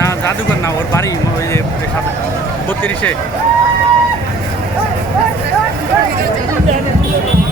না, জাদুঘর না, ওর বাড়ি ওই যে বত্রিশে।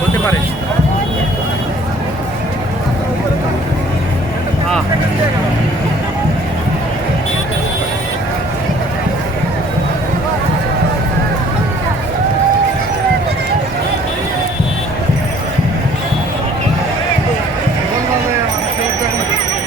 হতে পারে।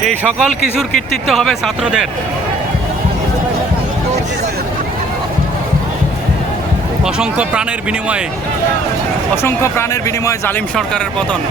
এই সকল কিছুর কৃতিত্ব হবে ছাত্রদের। অসংখ্য প্রাণের বিনিময়ে অসংখ্য প্রাণের বিনিময়ে জালিম সরকারের পতন।